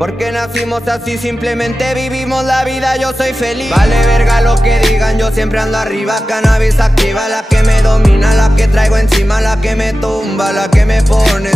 Porque nacimos así, simplemente vivimos la vida, yo soy feliz. Vale verga lo que digan, yo siempre ando arriba. Cannabis activa, la que me domina, la que traigo encima La que me tumba, la que me pone